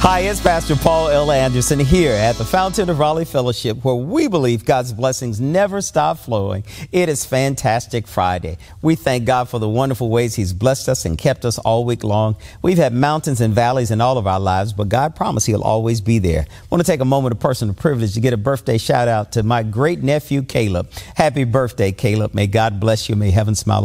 Hi, it's Pastor Paul L. Anderson here at the Fountain of Raleigh Fellowship, where we believe God's blessings never stop flowing. It is Fantastic Friday. We thank God for the wonderful ways He's blessed us and kept us all week long. We've had mountains and valleys in all of our lives, but God promised He'll always be there. I want to take a moment of personal privilege to get a birthday shout out to my great nephew, Caleb. Happy birthday, Caleb. May God bless you. May heaven smile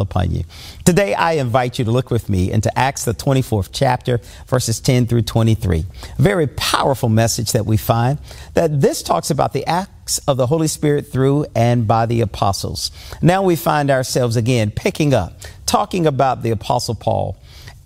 upon you. Today, I invite you to look with me into Acts, the 24th chapter, verses 10 through 23 very powerful message that we find that this talks about the acts of the Holy Spirit through and by the apostles. Now we find ourselves again picking up, talking about the apostle Paul.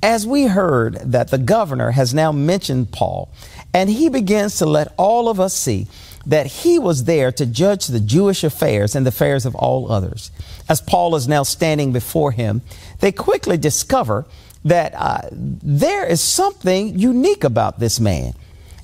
As we heard that the governor has now mentioned Paul, and he begins to let all of us see that he was there to judge the Jewish affairs and the affairs of all others. As Paul is now standing before him, they quickly discover that uh, there is something unique about this man.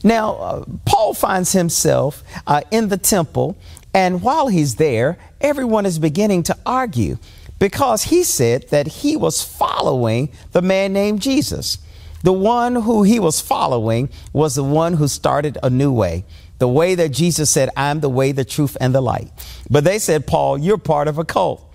Now, uh, Paul finds himself uh, in the temple, and while he's there, everyone is beginning to argue because he said that he was following the man named Jesus. The one who he was following was the one who started a new way. The way that Jesus said, I'm the way, the truth, and the light. But they said, Paul, you're part of a cult.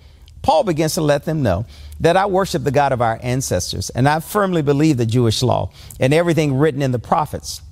Paul begins to let them know that I worship the God of our ancestors and I firmly believe the Jewish law and everything written in the prophets.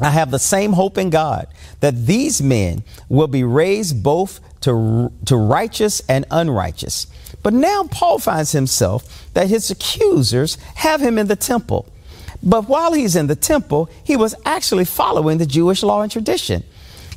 I have the same hope in God that these men will be raised both to, to righteous and unrighteous. But now Paul finds himself that his accusers have him in the temple. But while he's in the temple, he was actually following the Jewish law and tradition.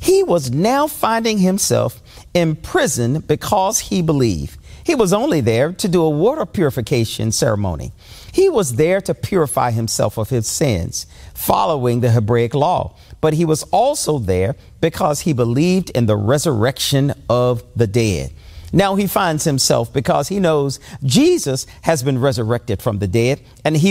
He was now finding himself in prison because he believed. He was only there to do a water purification ceremony. He was there to purify himself of his sins, following the Hebraic law. But he was also there because he believed in the resurrection of the dead. Now he finds himself because he knows Jesus has been resurrected from the dead and he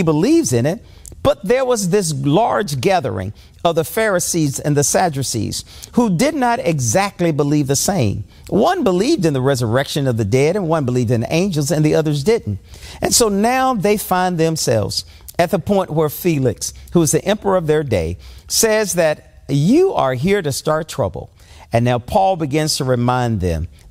believes in it. But there was this large gathering of the Pharisees and the Sadducees who did not exactly believe the same. One believed in the resurrection of the dead, and one believed in angels, and the others didn't. And so now they find themselves at the point where Felix, who is the emperor of their day, says that you are here to start trouble. And now Paul begins to remind them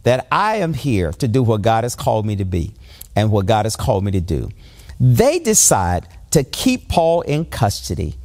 that I am here to do what God has called me to be and what God has called me to do. They decide to keep Paul in custody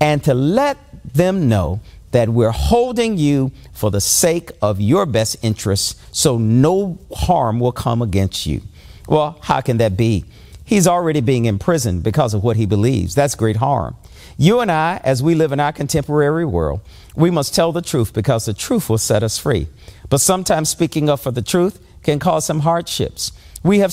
and to let them know that we're holding you for the sake of your best interests so no harm will come against you. Well, how can that be? He's already being imprisoned because of what he believes. That's great harm. You and I, as we live in our contemporary world, we must tell the truth because the truth will set us free. But sometimes speaking up for the truth can cause some hardships. We have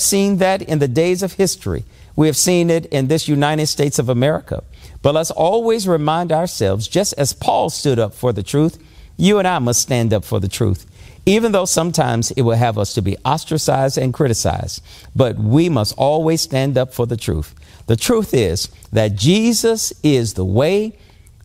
seen that in the days of history. We have seen it in this United States of America. But let's always remind ourselves, just as Paul stood up for the truth, you and I must stand up for the truth. Even though sometimes it will have us to be ostracized and criticized, but we must always stand up for the truth. The truth is that Jesus is the way,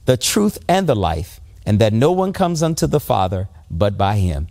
the truth, and the life, and that no one comes unto the Father but by him.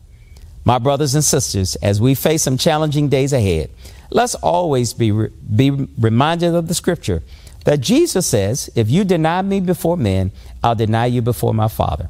My brothers and sisters, as we face some challenging days ahead, let's always be, be reminded of the scripture that Jesus says, If you deny me before men, I'll deny you before my Father.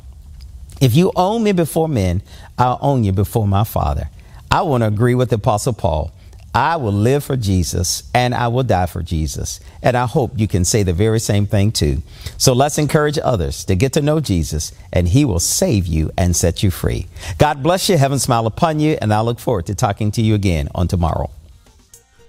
If you own me before men, I'll own you before my Father. I want to agree with the Apostle Paul. I will live for Jesus and I will die for Jesus. And I hope you can say the very same thing too. So let's encourage others to get to know Jesus and he will save you and set you free. God bless you. Heaven smile upon you. And I look forward to talking to you again on tomorrow.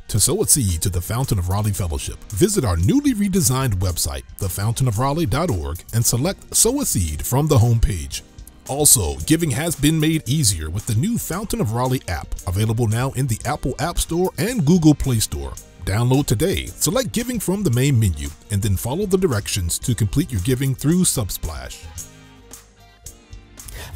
To sow a seed to the Fountain of Raleigh Fellowship, visit our newly redesigned website, thefountainofraleigh.org, and select Sow a Seed from the homepage. Also, giving has been made easier with the new Fountain of Raleigh app, available now in the Apple App Store and Google Play Store. Download today, select Giving from the main menu, and then follow the directions to complete your giving through Subsplash.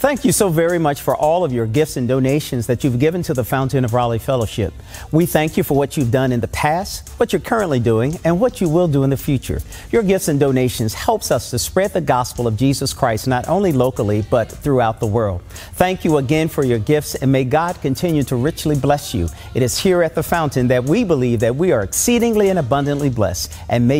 Thank you so very much for all of your gifts and donations that you've given to the Fountain of Raleigh Fellowship. We thank you for what you've done in the past, what you're currently doing, and what you will do in the future. Your gifts and donations helps us to spread the gospel of Jesus Christ not only locally but throughout the world. Thank you again for your gifts and may God continue to richly bless you. It is here at the Fountain that we believe that we are exceedingly and abundantly blessed and may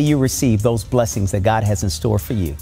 you receive those blessings that God has in store for you.